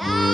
Dad!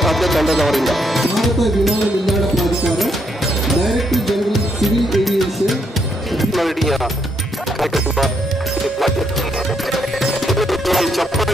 ಖಾತೆ ತಂಡದವರಿಂದ ಭಾರತ ವಿಮಾನ ನಿಲ್ದಾಣ ಪ್ರಾಧಿಕಾರ ಡೈರೆಕ್ಟರ್ ಜನರಲ್ ಸಿವಿಲ್ ಏವಿಯೇಷನ್ ನಡಿಯ ಕಾರ್ಯಕ್ರಮ ಚಪ್ಪಾಳೆ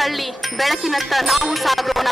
ತಳ್ಳಿ ಬೆಳಕಿನತ್ತ ನಾವು ಸಾಗೋಣ.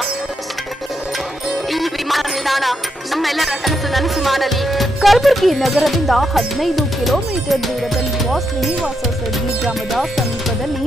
ಈ ವಿಮಾನ ನಿಲ್ದಾಣ ನಮ್ಮೆಲ್ಲರ ಕನಸು ನನಸು ಮಾಡಲಿ. ಕಲಬುರಗಿ ನಗರದಿಂದ ಹದಿನೈದು ಕಿಲೋಮೀಟರ್ ದೂರದಲ್ಲಿರುವ ಶ್ರೀನಿವಾಸ ಸಡ್ಗಿ ಗ್ರಾಮದ ಸಮೀಪದಲ್ಲಿ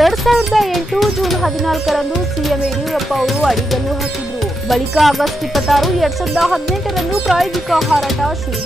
ಎರಡ್ ಸಾವಿರದ ಎಂಟು ಜೂನ್ ಹದಿನಾಲ್ಕರಂದು ಸಿಎಂ ಯಡಿಯೂರಪ್ಪ ಅವರು ಅಡಿಗಲ್ಲು ಹಾಕಿದ್ರು. ಬಳಿಕ ಆಗಸ್ಟ್ ಇಪ್ಪತ್ತಾರು, ಎರಡ್ ಸಾವಿರದ ಹದಿನೆಂಟರಂದು ಪ್ರಾಯೋಗಿಕ ಹಾರಾಟ ಶುರು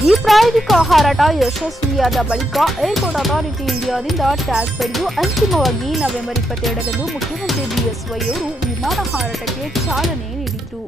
ಈ ಪ್ರಾಯೋಗಿಕ ಹಾರಾಟ ಯಶಸ್ವಿಯಾದ ಬಳಿಕ ಏರ್ಪೋರ್ಟ್ ಅಥಾರಿಟಿ ಇಂಡಿಯಾದಿಂದ ಟ್ಯಾಗ್ ಪಡೆದು ಅಂತಿಮವಾಗಿ ನವೆಂಬರ್ ಇಪ್ಪತ್ತೆರಡರಂದು ಮುಖ್ಯಮಂತ್ರಿ ಬಿಎಸ್ವೈ ಅವರು ವಿಮಾನ ಹಾರಾಟಕ್ಕೆ ಚಾಲನೆ ನೀಡಿದ್ರು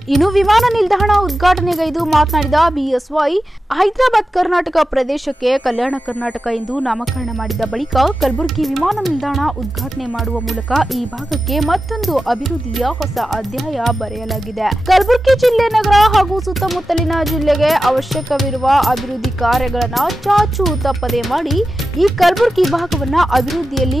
ಇನ್ನು ವಿಮಾನ ನಿಲ್ದಾಣ ಉದ್ಘಾಟನೆಗೈದು ಮಾತನಾಡಿದ ಬಿಎಸ್ವೈ, ಹೈದರಾಬಾದ್ ಕರ್ನಾಟಕ ಪ್ರದೇಶಕ್ಕೆ ಕಲ್ಯಾಣ ಕರ್ನಾಟಕ ಎಂದು ನಾಮಕರಣ ಮಾಡಿದ ಬಳಿಕ ಕಲಬುರಗಿ ವಿಮಾನ ನಿಲ್ದಾಣ ಉದ್ಘಾಟನೆ ಮಾಡುವ ಮೂಲಕ ಈ ಭಾಗಕ್ಕೆ ಮತ್ತೊಂದು ಅಭಿವೃದ್ಧಿಯ ಹೊಸ ಅಧ್ಯಾಯ ಬರೆಯಲಾಗಿದೆ. ಕಲಬುರಗಿ ಜಿಲ್ಲೆ ನಗರ ಹಾಗೂ ಸುತ್ತಮುತ್ತಲಿನ ಜಿಲ್ಲೆಗೆ ಅವಶ್ಯಕವಿರುವ ಅಭಿವೃದ್ಧಿ ಕಾರ್ಯಗಳನ್ನು ಚಾಚು ತಪ್ಪದೆ ಮಾಡಿ ಈ ಕಲಬುರಗಿ ಭಾಗವನ್ನ ಅಭಿವೃದ್ಧಿಯಲ್ಲಿ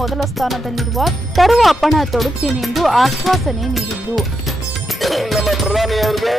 ಮೊದಲ ಸ್ಥಾನದಲ್ಲಿರುವ ತರುವ ಪಣ ತೊಡುತ್ತೇನೆ ಎಂದು ಆಶ್ವಾಸನೆ ನೀಡಿದ್ದು. ನಮ್ಮ ಪ್ರಧಾನಿಯವರಿಗೆ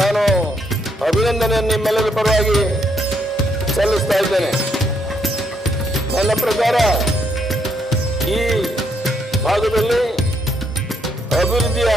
ನಾನು ಅಭಿನಂದನೆ ನಿಮ್ಮೆಲ್ಲರ ಪರವಾಗಿ ಸಲ್ಲಿಸ್ತಾ ಇದ್ದೇನೆ. ನನ್ನ ಪ್ರಕಾರ ಈ ಭಾಗದಲ್ಲಿ ಅಭಿವೃದ್ಧಿಯ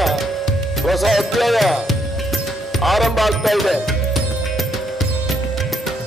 ಹೊಸ ಅಧ್ಯಾಯ ಆರಂಭ ಆಗ್ತಾ ಇದೆ.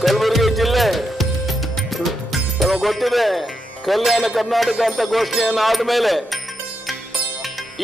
ಕಲಬುರಗಿ ಜಿಲ್ಲೆ ನಮಗೆ ಗೊತ್ತಿದೆ, ಕಲ್ಯಾಣ ಕರ್ನಾಟಕ ಅಂತ ಘೋಷಣೆಯನ್ನು ಆದಮೇಲೆ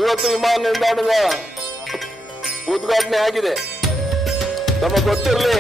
ಇವತ್ತು ವಿಮಾನ ನಿಲ್ದಾಣದ ಉದ್ಘಾಟನೆ ಆಗಿದೆ. ನಮಗೆ ಗೊತ್ತಿರಲಿ,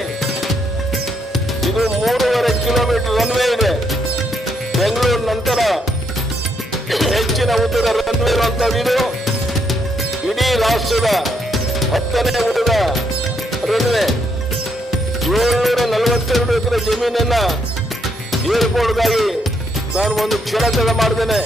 ಇದು ಮೂರುವರೆ ಕಿಲೋಮೀಟರ್ ರನ್ವೇ ಇದೆ. ಬೆಂಗಳೂರು ನಂತರ ಹೆಚ್ಚಿನ ಉದ್ದದ ರನ್ವೇ ಇರುವಂತದ್ದು ಇಡೀ ರಾಷ್ಟ್ರದ ಹತ್ತನೇ ಉದ್ದದ ರನ್ವೇ ಏಳ್ನೂರ ನಲವತ್ತೆರಡು ಎಕರೆ ಜಮೀನನ್ನ ಏರ್ಪೋರ್ಟ್ಗಾಗಿ ನಾನು ಒಂದು ಕ್ಷಣತಡ ಮಾಡಿದ್ದೇನೆ.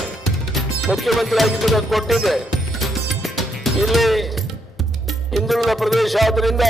ಮುಖ್ಯಮಂತ್ರಿ ಆಗಿದ್ದಾಗ ಕೊಟ್ಟಿದ್ದೆ. ಇಲ್ಲಿ ಹಿಂದುಳಿದ ಪ್ರದೇಶ ಆದ್ರಿಂದ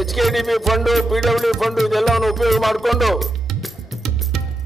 H K D B fund P W fund ಇದೆಲ್ಲವನ್ನು ಉಪಯೋಗ ಮಾಡಿಕೊಂಡು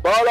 ಬಹಳ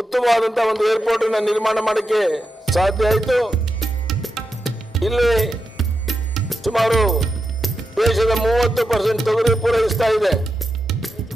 ಉತ್ತಮವಾದಂತಹ ಒಂದು ಏರ್ಪೋರ್ಟ್ ಅನ್ನು ನಿರ್ಮಾಣ ಮಾಡಕ್ಕೆ ಸಾಧ್ಯ ಆಯಿತು. ಇಲ್ಲಿ ಸುಮಾರು ದೇಶದ ಮೂವತ್ತು ಪರ್ಸೆಂಟ್ ತೊಗರಿ ಪೂರೈಸ್ತಾ ಇದೆ.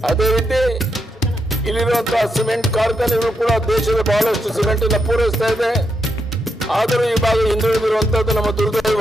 ಅದೇ ರೀತಿ ಇಲ್ಲಿರುವಂತಹ ಸಿಮೆಂಟ್ ಕಾರ್ಖಾನೆಗಳು ಕೂಡ ದೇಶದ ಬಹಳಷ್ಟು ಸಿಮೆಂಟ್ ಅನ್ನು ಪೂರೈಸ್ತಾ ಇದೆ. ಆದರೂ ಈ ಭಾಗ ಹಿಂದುಳಿದಿರುವಂತದ್ದು ನಮ್ಮ ದುರ್ದೈವ.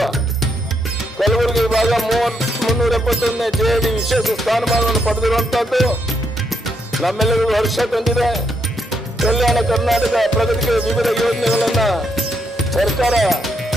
ಕಲಬುರಗಿ ಭಾಗ ಮೂವತ್ ಮುನ್ನೂರ ಎಪ್ಪತ್ತೊಂದನೇ ಜೆ ಡಿ ವಿಶೇಷ ಸ್ಥಾನಮಾನವನ್ನು ಪಡೆದಿರುವಂಥದ್ದು. ನಮ್ಮೆಲ್ಲರಿಗೂ ಹರ್ಷ ತಂದಿದೆ. ಕಲ್ಯಾಣ ಕರ್ನಾಟಕ ಪ್ರಗತಿಗೆ ವಿವಿಧ ಯೋಜನೆಗಳನ್ನ ಸರ್ಕಾರ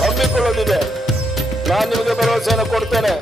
ಹಮ್ಮಿಕೊಳ್ಳೋದಿದೆ. ನಾನು ನಿಮಗೆ ಭರವಸೆಯನ್ನು ಕೊಡ್ತೇನೆ.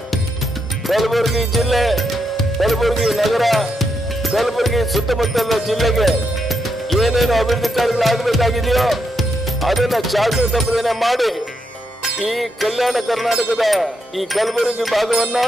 ಕಲಬುರಗಿ ಜಿಲ್ಲೆ, ಕಲಬುರಗಿ ನಗರ, ಕಲಬುರಗಿ ಸುತ್ತಮುತ್ತಲ ಜಿಲ್ಲೆಗೆ ಏನೇನು ಅಭಿವೃದ್ಧಿ ಕಾರ್ಯಗಳಾಗಬೇಕಾಗಿದೆಯೋ ಅದನ್ನ ಚಾಚು ತಪ್ಪದೇನೆ ಮಾಡಿ ಈ ಕಲ್ಯಾಣ ಕರ್ನಾಟಕದ ಈ ಕಲಬುರಗಿ ಭಾಗವನ್ನ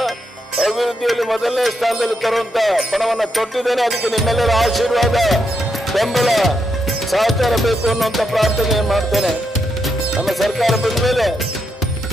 ಅಭಿವೃದ್ಧಿಯಲ್ಲಿ ಮೊದಲನೇ ಸ್ಥಾನದಲ್ಲಿ ತರುವಂತ ಪಣವನ್ನ ತೊಟ್ಟಿದ್ದೇನೆ. ಅದಕ್ಕೆ ನಿಮ್ಮೆಲ್ಲರ ಆಶೀರ್ವಾದ, ಬೆಂಬಲ ಸಹಕಾರ ಬೇಕು ಅನ್ನುವಂತ ಪ್ರಾರ್ಥನೆ ಮಾಡ್ತೇನೆ. ನಮ್ಮ ಸರ್ಕಾರ ಬಂದ ಮೇಲೆ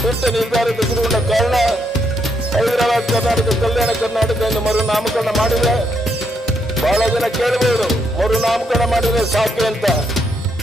ಸೂಕ್ತ ನಿರ್ಧಾರ ತೆಗೆದುಕೊಂಡ ಕಾರಣ ಹೈದರಾಬಾದ್ ಕರ್ನಾಟಕ, ಕಲ್ಯಾಣ ಕರ್ನಾಟಕ ಎಂದು ಮರು ನಾಮಕರಣ ಮಾಡಿದೆ. ಬಹಳ ಜನ ಕೇಳಬಹುದು ಮರು ನಾಮಕರಣ ಮಾಡಿದ್ರೆ ಸಾಕೆ ಅಂತ.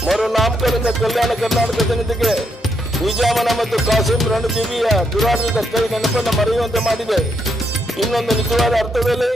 ಮರು ನಾಮಕರಣದಿಂದ ಕಲ್ಯಾಣ ಕರ್ನಾಟಕ ಜನತೆಗೆ ನಿಜಾಮನ ಮತ್ತು ಕಾಸಿಂ ರಣಜೀವಿಯ ದುರಾಡಳಿತ ಕೈ ನೆನಪನ್ನು ಮರೆಯುವಂತೆ ಮಾಡಿದೆ. ಇನ್ನೊಂದು ನಿಜವಾದ ಅರ್ಥದಲ್ಲಿ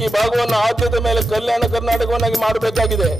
ಈ ಭಾಗವನ್ನು ಆದ್ಯತೆ ಮೇಲೆ ಕಲ್ಯಾಣ ಕರ್ನಾಟಕವನ್ನಾಗಿ ಮಾಡಬೇಕಾಗಿದೆ.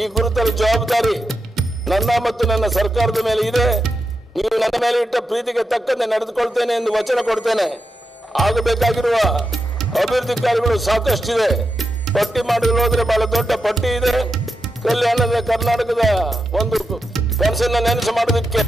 ಈ ಗುರುತರ ಜವಾಬ್ದಾರಿ ನನ್ನ ಮತ್ತು ನನ್ನ ಸರ್ಕಾರದ ಮೇಲೆ ಇದೆ. ನೀವು ನನ್ನ ಮೇಲೆ ಇಟ್ಟ ಪ್ರೀತಿಗೆ ತಕ್ಕಂತೆ ನಡೆದುಕೊಳ್ತೇನೆ ಎಂದು ವಚನ ಕೊಡ್ತೇನೆ. ಆಗಬೇಕಾಗಿರುವ ಅಭಿವೃದ್ಧಿ ಕಾರ್ಯಗಳು ಸಾಕಷ್ಟಿದೆ. ಪಟ್ಟಿ ಮಾಡಲು ಹೋದರೆ ಬಹಳ ದೊಡ್ಡ ಪಟ್ಟಿ ಇದೆ. ಕಲ್ಯಾಣದ ಕರ್ನಾಟಕದ ಒಂದು ಕನಸನ್ನ ನೆನಸು ಮಾಡೋದಕ್ಕೆ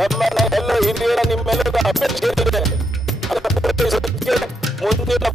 ನಮ್ಮ ಎಲ್ಲ ಹಿರಿಯರ, ನಿಮ್ಮೆಲ್ಲರ ಅಪೇಕ್ಷೆ ಇದೆ. ಮುಂದಿನ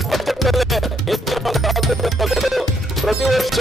ಪ್ರತಿ ವರ್ಷ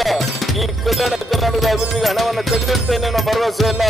ಈ ಕಲ್ಯಾಣ ಕರ್ನಾಟಕದ ಅಭಿವೃದ್ಧಿಗೆ ಹಣವನ್ನು ತೆಗೆದಿರ್ತೇನೆ ಅನ್ನೋ ಭರವಸೆಯನ್ನ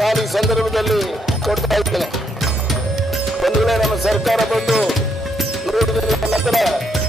ನಾನು ಈ ಸಂದರ್ಭದಲ್ಲಿ ಕೊಡ್ತಾ ಇದ್ದೇನೆ. ಒಂದು ವೇಳೆ ನಮ್ಮ ಸರ್ಕಾರ ಬಂದು ನೋಡಿದ ನಂತರ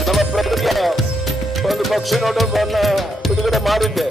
ನಮ್ಮ ಪ್ರಕೃತಿಯ ಒಂದು ಪಕ್ಷಿ ನೋಟವನ್ನು ಬಿಡುಗಡೆ ಮಾಡಿದ್ದೆ.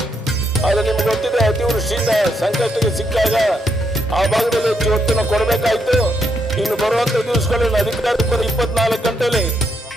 ಆದರೆ ನಿಮ್ಗೆ ಗೊತ್ತಿದೆ ಅತಿವೃಷ್ಟಿಯಿಂದ ಸಂಕಷ್ಟಕ್ಕೆ ಸಿಕ್ಕಾಗ ಆ ಭಾಗದಲ್ಲಿ ಹೆಚ್ಚು ಒತ್ತನ್ನು ಕೊಡಬೇಕಾಯ್ತು. ಇನ್ನು ಬರುವಂತ ದಿವಸಗಳಲ್ಲಿ ಅಧಿಕಾರಿ ಇಪ್ಪತ್ನಾಲ್ಕು ಗಂಟೆಯಲ್ಲಿ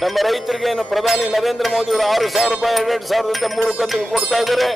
ನಮ್ಮ ರೈತರಿಗೆ ಏನು ಪ್ರಧಾನಿ ನರೇಂದ್ರ ಮೋದಿ ಅವರು ಆರು ಸಾವಿರ ರೂಪಾಯಿ, ಎರಡೆರಡು ಸಾವಿರದಿಂದ ಮೂರು ಕಂತಿಗೆ ಕೊಡ್ತಾ ಇದ್ದಾರೆ.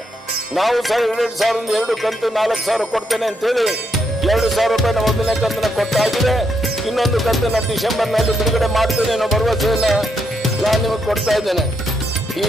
ನಾವು ಸಹ ಎರಡೆರಡು ಸಾವಿರದಿಂದ ಎರಡು ಕಂತು ನಾಲ್ಕು ಸಾವಿರ ಕೊಡ್ತೇನೆ ಅಂತೇಳಿ ಎರಡು ಸಾವಿರ ರೂಪಾಯಿನ ಮೊದಲನೇ ಕಂತನ್ನ ಕೊಟ್ಟಾಗಿದೆ. ಇನ್ನೊಂದು ಕಂತನ್ನ ಡಿಸೆಂಬರ್ನಲ್ಲಿ ಬಿಡುಗಡೆ ಮಾಡ್ತೇನೆ ಅನ್ನೋ ಭರವಸೆಯನ್ನ ನಾನು ನಿಮಗೆ ಕೊಡ್ತಾ ಇದ್ದೇನೆ. ಈ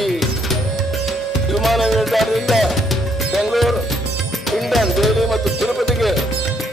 ವಿಮಾನ ನಿಲ್ದಾಣದಿಂದ ಬೆಂಗಳೂರು ಇಂಡನ್ ದೆಹಲಿ ಮತ್ತು ತಿರುಪತಿಗೆ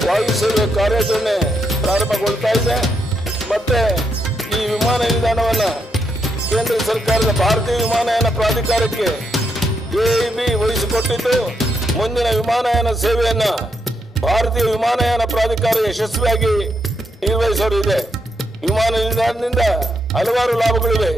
ವಾಯು ಸೇವೆ ಕಾರ್ಯಾಚರಣೆ ಪ್ರಾರಂಭಗೊಳ್ತಾ ಇದೆ. ಮತ್ತೆ ಈ ವಿಮಾನ ನಿಲ್ದಾಣವನ್ನು ಕೇಂದ್ರ ಸರ್ಕಾರದ ಭಾರತೀಯ ವಿಮಾನಯಾನ ಪ್ರಾಧಿಕಾರಕ್ಕೆ ಎಐಬಿ ವಹಿಸಿಕೊಟ್ಟಿದ್ದು. ಮುಂದಿನ ವಿಮಾನಯಾನ ಸೇವೆಯನ್ನು ಭಾರತೀಯ ವಿಮಾನಯಾನ ಪ್ರಾಧಿಕಾರ ಯಶಸ್ವಿಯಾಗಿ ನಿರ್ವಹಿಸೋರು ಇದೆ. ವಿಮಾನ ನಿಲ್ದಾಣದಿಂದ ಹಲವಾರು ಲಾಭಗಳಿವೆ.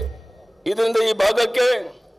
ಇದರಿಂದ ಈ ಭಾಗಕ್ಕೆ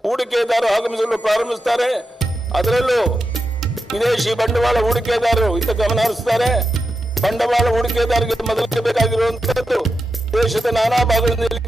ಹೂಡಿಕೆದಾರರು ಆಗಮಿಸಲು ಪ್ರಾರಂಭಿಸುತ್ತಾರೆ ಅದರಲ್ಲೂ ವಿದೇಶಿ ಬಂಡವಾಳ ಹೂಡಿಕೆದಾರರು ಇತ ಗಮನ ಹರಿಸ್ತಾರೆ. ಬಂಡವಾಳ ಹೂಡಿಕೆದಾರರಿಗೆ ಮೊದಲಿಗೆ ಬೇಕಾಗಿರುವಂತಹದ್ದು ದೇಶದ ನಾನಾ ಭಾಗಗಳಲ್ಲಿ.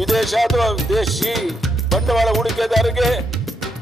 ವಿದೇಶ ಅಥವಾ ವಿದೇಶಿ ಬಂಡವಾಳ ಹೂಡಿಕೆದಾರರಿಗೆ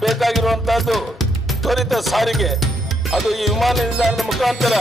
ಬೇಕಾಗಿರುವಂತಹದ್ದು ತ್ವರಿತ ಸಾರಿಗೆ. ಅದು ಈ ವಿಮಾನ ನಿಲ್ದಾಣದ ಮುಖಾಂತರ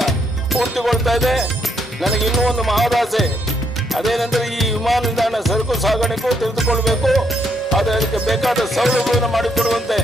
ಪೂರ್ತಿಗೊಳ್ತಾ ಇದೆ. ನನಗೆ ಇನ್ನೂ ಒಂದು ಮಹಾದಾಸೆ. ಅದೇನೆಂದರೆ ಈ ವಿಮಾನ ನಿಲ್ದಾಣ ಸರಕು ಸಾಗಣೆಗೂ ತಿಳಿದುಕೊಳ್ಬೇಕು ಮಾಡಿಕೊಡುವಂತೆ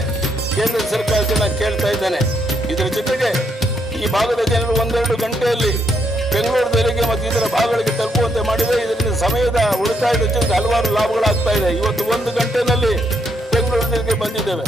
ಕೇಂದ್ರ ಸರ್ಕಾರದಿಂದ ಕೇಳ್ತಾ ಇದ್ದೇನೆ. ಇದರ ಜೊತೆಗೆ ಈ ಭಾಗದ ಜನರು ಒಂದೆರಡು ಗಂಟೆಯಲ್ಲಿ ಬೆಂಗಳೂರು ದೆಹಲಿಗೆ ಮತ್ತು ಇದರ ಭಾಗಗಳಿಗೆ ತಲುಪುವಂತೆ ಮಾಡಿದೆ ಇದರಿಂದ ಸಮಯದ ಉಳಿತಾಯದ ಜೊತೆಗೆ ಹಲವಾರು ಲಾಭಗಳಾಗ್ತಾ ಇದೆ. ಇವತ್ತು ಒಂದು ಗಂಟೆನಲ್ಲಿ ಬೆಂಗಳೂರು ದೆಹಲಿಗೆ ಬಂದಿದ್ದೇವೆ.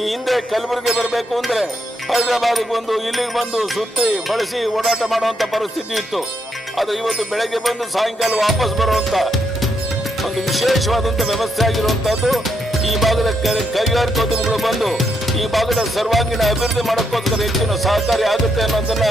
ಈ ಹಿಂದೆ ಕಲಬುರಗಿ ಬರಬೇಕು ಅಂದ್ರೆ ಹೈದರಾಬಾದಿಗೆ ಬಂದು, ಇಲ್ಲಿಗೆ ಬಂದು ಸುತ್ತಿ ಬಳಸಿ ಓಡಾಟ ಮಾಡುವಂತ ಪರಿಸ್ಥಿತಿ ಇತ್ತು. ಆದ್ರೆ ಇವತ್ತು ಬೆಳಗ್ಗೆ ಬಂದು ಸಾಯಂಕಾಲ ವಾಪಸ್ ಬರುವಂತ ಒಂದು ವಿಶೇಷವಾದಂತ ವ್ಯವಸ್ಥೆ ಆಗಿರುವಂತಹದ್ದು ಈ ಭಾಗದ ಕೈಗಾರಿಕೋದ್ಯಮಗಳು ಬಂದು ಈ ಭಾಗದ ಸರ್ವಾಂಗೀಣ ಅಭಿವೃದ್ಧಿ ಮಾಡೋಕ್ಕೋಸ್ಕರ ಹೆಚ್ಚಿನ ಸಹಕಾರಿ ಆಗುತ್ತೆ ಅನ್ನೋದನ್ನ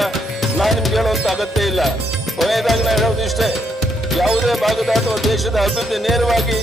ನಾನು ನಿಮ್ಗೆ ಹೇಳುವಂತ ಅಗತ್ಯ ಇಲ್ಲ. ಕೊನೆಯದಾಗಿ ನಾನು ಹೇಳೋದು ಇಷ್ಟೇ, ಯಾವುದೇ ಭಾಗದ ಅಥವಾ ದೇಶದ ಅಭಿವೃದ್ಧಿ ನೇರವಾಗಿ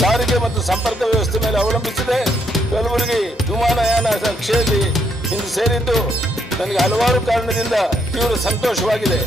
ಸಾರಿಗೆ ಮತ್ತು ಸಂಪರ್ಕ ವ್ಯವಸ್ಥೆ ಮೇಲೆ ಅವಲಂಬಿಸಿದೆ. ಕಲಬುರಗಿ ವಿಮಾನಯಾನ ಕ್ಷೇತ್ರ ಇಂದು ಸೇರಿದ್ದು ನನಗೆ ಹಲವಾರು ಕಾರಣದಿಂದ ತೀವ್ರ ಸಂತೋಷವಾಗಿದೆ.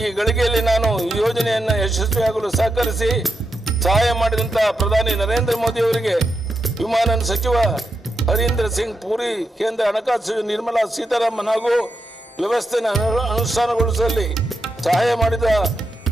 ಈ ಗಳಿಗೆಯಲ್ಲಿ ನಾನು ಈ ಯೋಜನೆಯನ್ನು ಯಶಸ್ವಿಯಾಗಲು ಸಹಕರಿಸಿ ಸಹಾಯ ಮಾಡಿದಂತ ಪ್ರಧಾನಿ ನರೇಂದ್ರ ಮೋದಿ ವಿಮಾನ ಸಚಿವ ಹರೀಂದ್ರ ಸಿಂಗ್ ಪೂರಿ ಕೇಂದ್ರ ಹಣಕಾಸು ಸಚಿವೆ ನಿರ್ಮಲಾ ಸೀತಾರಾಮನ್ ಹಾಗೂ ವ್ಯವಸ್ಥೆನ ಅನು- ಅನುಷ್ಠಾನಗೊಳಿಸುವಲ್ಲಿ ಸಹಾಯ ಮಾಡಿದ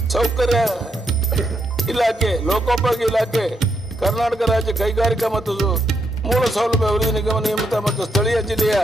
ಸೌಕರ್ಯ ಇಲಾಖೆ ಲೋಕೋಪಯೋಗಿ ಇಲಾಖೆ ಕರ್ನಾಟಕ ರಾಜ್ಯ ಕೈಗಾರಿಕಾ ಮತ್ತು ಮೂಲ ಸೌಲಭ್ಯ ಅಭಿವೃದ್ಧಿ ನಿಗಮ ನಿಯಮಿತ ಮತ್ತು ಸ್ಥಳೀಯ ಜಿಲ್ಲೆಯ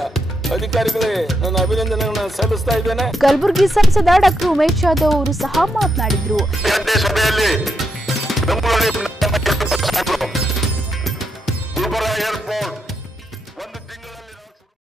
ಅಧಿಕಾರಿಗಳಿಗೆ ನನ್ನ ಅಭಿನಂದನೆಗಳನ್ನು ಸಲ್ಲಿಸ್ತಾ ಇದ್ದೇನೆ. ಕಲಬುರಗಿ ಸಂಸದ ಡಾಕ್ಟರ್ ಉಮೇಶ್ ಯಾದವ್ ಅವರು ಸಹ ಮಾತನಾಡಿದ್ರು. ಸಭೆಯಲ್ಲಿ